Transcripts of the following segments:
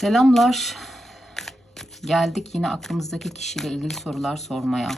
Selamlar. Geldik yine aklımızdaki kişiyle ilgili sorular sormaya.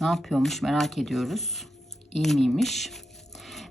Ne yapıyormuş merak ediyoruz. İyi miymiş?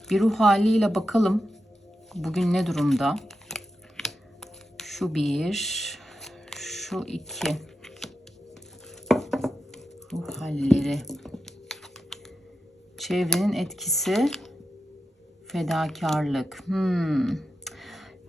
Bir ruh haliyle bakalım. Bugün ne durumda? Şu bir, şu iki. Ruh halleri. Çevrenin etkisi, fedakarlık. Hmm.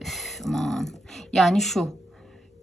Üf, aman. Yani şu.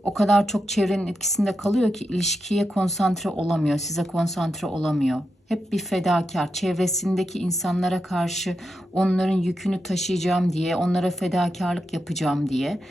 O kadar çok çevrenin etkisinde kalıyor ki ilişkiye konsantre olamıyor, size konsantre olamıyor. Hep bir fedakar, çevresindeki insanlara karşı onların yükünü taşıyacağım diye, onlara fedakarlık yapacağım diye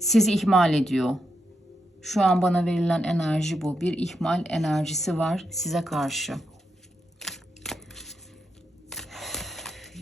sizi ihmal ediyor. Şu an bana verilen enerji bu. Bir ihmal enerjisi var size karşı.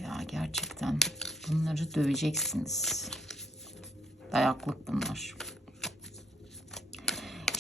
Ya gerçekten bunları döveceksiniz. Dayaklık bunlar.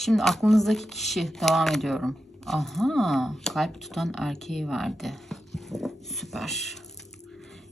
Şimdi aklınızdaki kişi devam ediyorum. Aha kalp tutan erkeği verdi. Süper.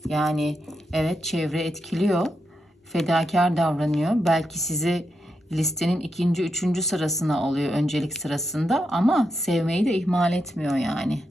Yani evet çevre etkiliyor. Fedakar davranıyor. Belki sizi listenin ikinci, üçüncü sırasına alıyor öncelik sırasında ama sevmeyi de ihmal etmiyor yani.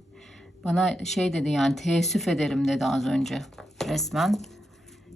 Bana şey dedi yani teessüf ederim dedi az önce. Resmen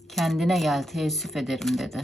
kendine gel teessüf ederim dedi.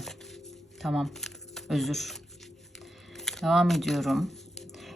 Tamam özür. Devam ediyorum.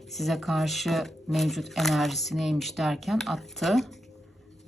Size karşı mevcut enerjisi neymiş derken attı.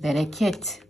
Bereket.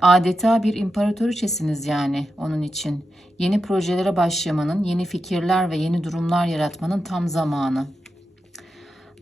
Adeta bir imparatoriçesiniz yani onun için. Yeni projelere başlamanın, yeni fikirler ve yeni durumlar yaratmanın tam zamanı.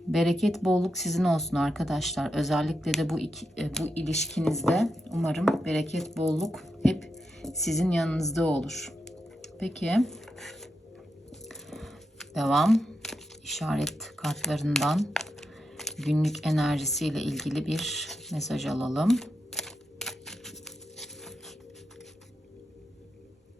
Bereket, bolluk sizin olsun arkadaşlar. Özellikle de bu iki, e, bu ilişkinizde umarım bereket, bolluk hep sizin yanınızda olur. Peki. Devam. İşaret kartlarından günlük enerjisiyle ilgili bir mesaj alalım.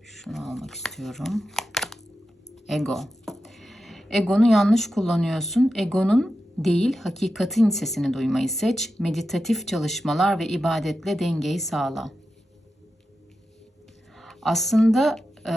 Şunu almak istiyorum. Ego. Egonu yanlış kullanıyorsun. Egonun değil, hakikatin sesini duymayı seç. Meditatif çalışmalar ve ibadetle dengeyi sağla. Aslında e,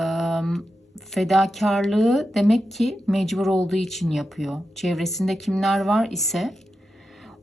fedakarlığı demek ki mecbur olduğu için yapıyor. Çevresinde kimler var ise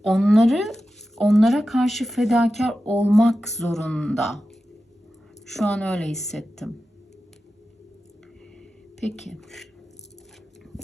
onları onlara karşı fedakar olmak zorunda. Şu an öyle hissettim. Peki.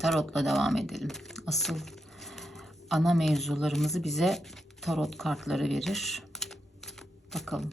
Tarotla devam edelim. Asıl ana mevzularımızı bize tarot kartları verir. Bakalım.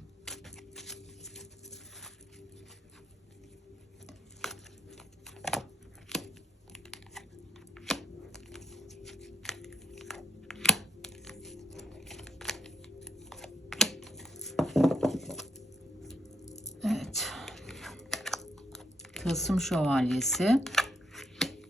Tılsım şövalyesi.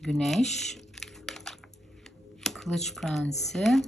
Güneş. Kılıç prensi.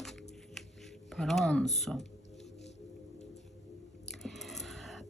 Para.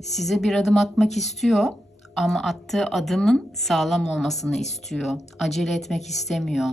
Size bir adım atmak istiyor ama attığı adımın sağlam olmasını istiyor. Acele etmek istemiyor.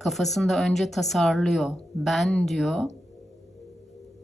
Kafasında önce tasarlıyor. Ben diyor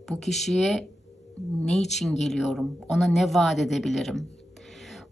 bu kişiye ne için geliyorum? Ona ne vaat edebilirim?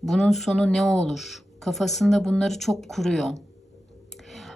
Bunun sonu ne olur? Kafasında bunları çok kuruyor.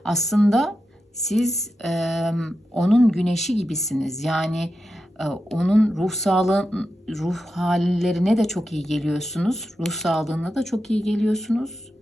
Aslında siz e, onun güneşi gibisiniz. Yani e, onun ruh sağlığı, ruh hallerine de çok iyi geliyorsunuz. Ruh sağlığına da çok iyi geliyorsunuz.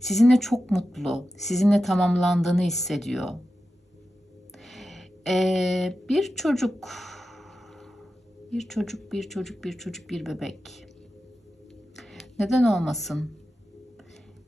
Sizinle çok mutlu, sizinle tamamlandığını hissediyor. E, bir çocuk, bir çocuk, bir çocuk, bir çocuk, bir bebek. Neden olmasın?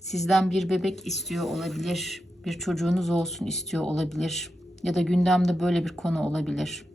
Sizden bir bebek istiyor olabilir. Bir çocuğunuz olsun istiyor olabilir. Ya da gündemde böyle bir konu olabilir.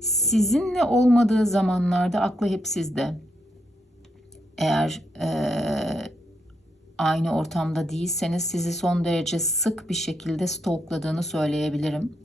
Sizinle olmadığı zamanlarda aklı hep sizde. Eğer e, aynı ortamda değilseniz sizi son derece sık bir şekilde stalkladığını söyleyebilirim.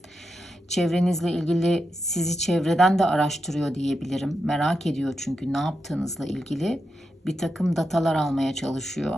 Çevrenizle ilgili sizi çevreden de araştırıyor diyebilirim. Merak ediyor çünkü ne yaptığınızla ilgili bir takım datalar almaya çalışıyor.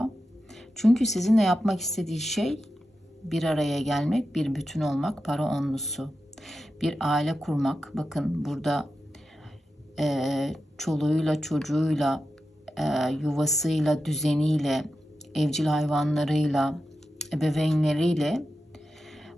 Çünkü sizinle yapmak istediği şey bir araya gelmek, bir bütün olmak, para onlusu. Bir aile kurmak. Bakın burada e, çoluğuyla, çocuğuyla, e, yuvasıyla, düzeniyle, evcil hayvanlarıyla, ebeveynleriyle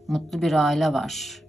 mutlu bir aile var.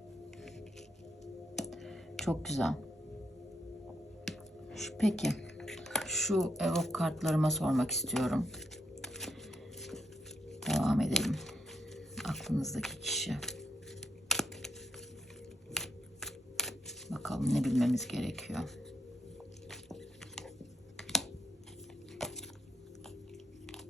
Çok güzel. Peki. Şu evok kartlarıma sormak istiyorum.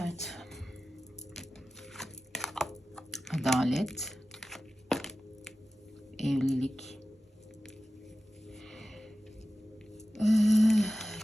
Evet. Adalet. Evlilik. Ee,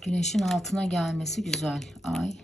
güneşin altına gelmesi güzel. Ay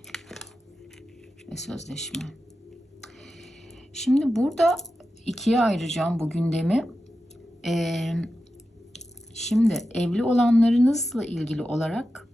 sözleşme. Şimdi burada ikiye ayıracağım bu gündemi. Ee, şimdi evli olanlarınızla ilgili olarak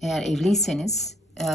eğer evliyseniz e,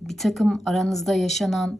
bir takım aranızda yaşanan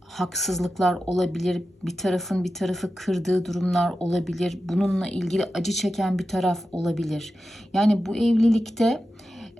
haksızlıklar olabilir. Bir tarafın bir tarafı kırdığı durumlar olabilir. Bununla ilgili acı çeken bir taraf olabilir. Yani bu evlilikte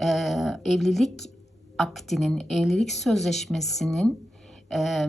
e, evlilik akdinin, evlilik sözleşmesinin e,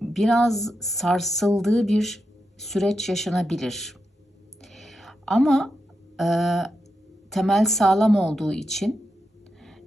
biraz sarsıldığı bir süreç yaşanabilir. Ama e, temel sağlam olduğu için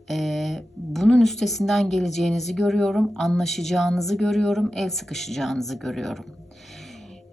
e, bunun üstesinden geleceğinizi görüyorum, anlaşacağınızı görüyorum, el sıkışacağınızı görüyorum.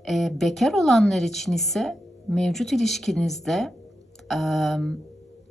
E, bekar olanlar için ise mevcut ilişkinizde e,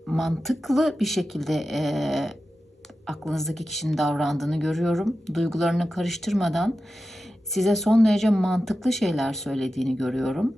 mantıklı bir şekilde e, aklınızdaki kişinin davrandığını görüyorum. Duygularını karıştırmadan size son derece mantıklı şeyler söylediğini görüyorum.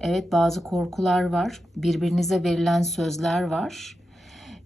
Evet bazı korkular var, birbirinize verilen sözler var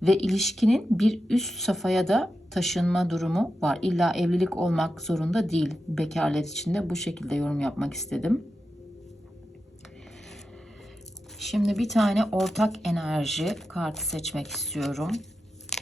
ve ilişkinin bir üst safhaya da taşınma durumu var. İlla evlilik olmak zorunda değil. Bekarlar için de bu şekilde yorum yapmak istedim. Şimdi bir tane ortak enerji kartı seçmek istiyorum.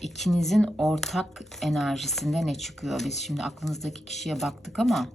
İkinizin ortak enerjisinde ne çıkıyor? Biz şimdi aklınızdaki kişiye baktık ama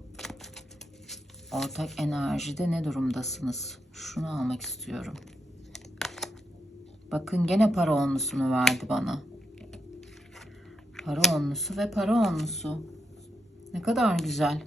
ortak enerjide ne durumdasınız? Şunu almak istiyorum. Bakın gene para onlusunu verdi bana. Para onlusu ve para onlusu. Ne kadar güzel.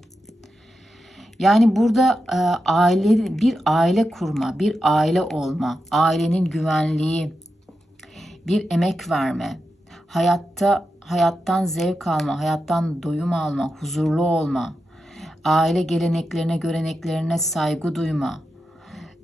Yani burada e, aile bir aile kurma, bir aile olma, ailenin güvenliği, bir emek verme, hayatta hayattan zevk alma, hayattan doyum alma, huzurlu olma, aile geleneklerine, göreneklerine saygı duyma,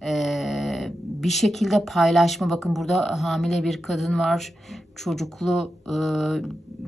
e, bir şekilde paylaşma. Bakın burada hamile bir kadın var, çocuklu e,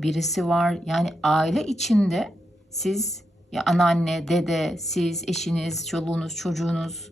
birisi var. Yani aile içinde siz ya anneanne, dede, siz, eşiniz, çoluğunuz, çocuğunuz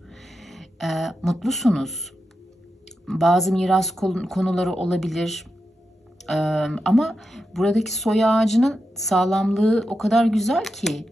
e, mutlusunuz. Bazı miras konuları olabilir. E, ama buradaki soy ağacının sağlamlığı o kadar güzel ki.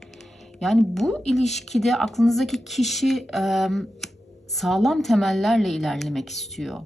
Yani bu ilişkide aklınızdaki kişi e, sağlam temellerle ilerlemek istiyor.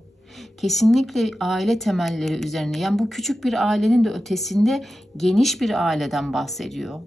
Kesinlikle aile temelleri üzerine. Yani bu küçük bir ailenin de ötesinde geniş bir aileden bahsediyor.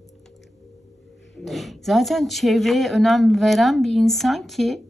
Zaten çevreye önem veren bir insan ki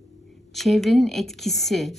çevrenin etkisi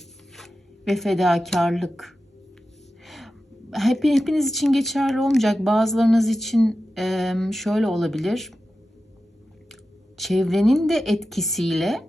ve fedakarlık. Hep, hepiniz için geçerli olmayacak. Bazılarınız için şöyle olabilir. Çevrenin de etkisiyle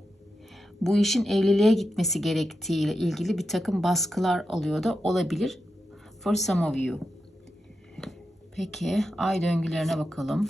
bu işin evliliğe gitmesi gerektiğiyle ilgili bir takım baskılar alıyor da olabilir. For some of you. Peki ay döngülerine bakalım.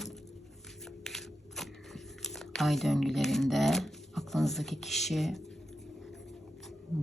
Ay döngülerinde aklınızdaki kişi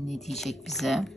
ne diyecek bize?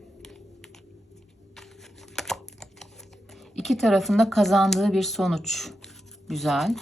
İki tarafında kazandığı bir sonuç. Güzel.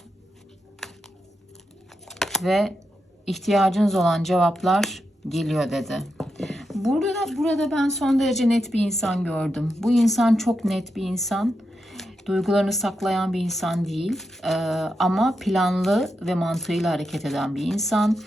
Ve ihtiyacınız olan cevaplar geliyor dedi. Burada burada ben son derece net bir insan gördüm. Bu insan çok net bir insan. Duygularını saklayan bir insan değil. Ee, ama planlı ve mantığıyla hareket eden bir insan.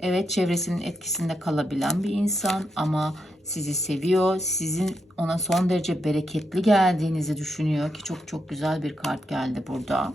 Evet çevresinin etkisinde kalabilen bir insan ama sizi seviyor. Sizin ona son derece bereketli geldiğinizi düşünüyor ki çok çok güzel bir kart geldi burada.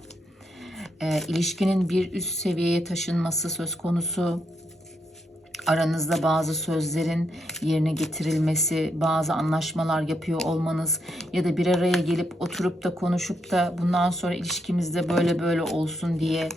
Ee, ilişkinin bir üst seviyeye taşınması söz konusu aranızda bazı sözlerin yerine getirilmesi, bazı anlaşmalar yapıyor olmanız ya da bir araya gelip oturup da konuşup da bundan sonra ilişkimizde böyle böyle olsun diye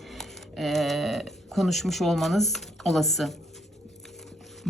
e, konuşmuş olmanız olası.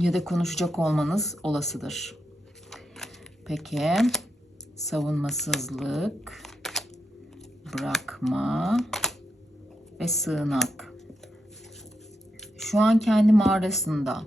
Ya da konuşacak olmanız olasıdır. Peki savunmasızlık, bırakma ve sığınak. Şu an kendi mağarasında.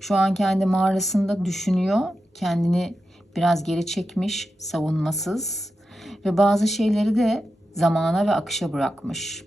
Şu an kendi mağarasında düşünüyor. Kendini biraz geri çekmiş, savunmasız ve bazı şeyleri de zamana ve akışa bırakmış.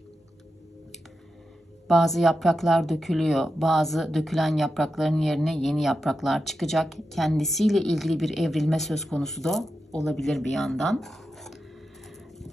Bazı yapraklar dökülüyor. Bazı dökülen yaprakların yerine yeni yapraklar çıkacak. Kendisiyle ilgili bir evrilme söz konusu da olabilir bir yandan.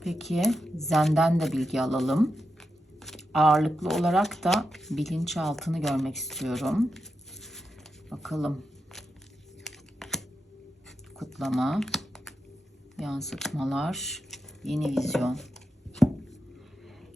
Peki Zen'den de bilgi alalım. Ağırlıklı olarak da bilinçaltını görmek istiyorum. Bakalım. Kutlama, yansıtmalar, yeni vizyon.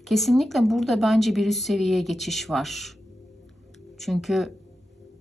Kesinlikle burada bence bir üst seviyeye geçiş var. Çünkü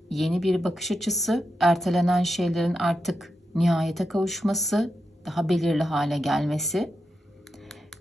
yeni bir bakış açısı, ertelenen şeylerin artık nihayete kavuşması, daha belirli hale gelmesi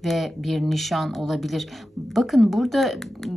ve bir nişan olabilir. Bakın burada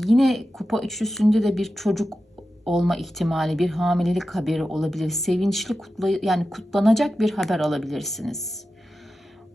yine kupa üçlüsünde de bir çocuk olma ihtimali, bir hamilelik haberi olabilir. Sevinçli kutla yani kutlanacak bir haber alabilirsiniz.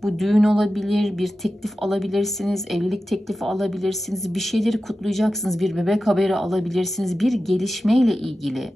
Bu düğün olabilir, bir teklif alabilirsiniz, evlilik teklifi alabilirsiniz, bir şeyleri kutlayacaksınız, bir bebek haberi alabilirsiniz, bir gelişmeyle ilgili,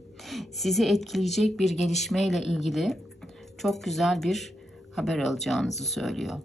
sizi etkileyecek bir gelişmeyle ilgili çok güzel bir haber alacağınızı söylüyor.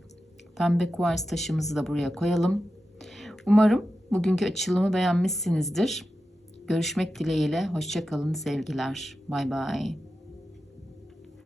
Pembe kuvars taşımızı da buraya koyalım. Umarım bugünkü açılımı beğenmişsinizdir. Görüşmek dileğiyle. Hoşçakalın sevgiler. Bay bay.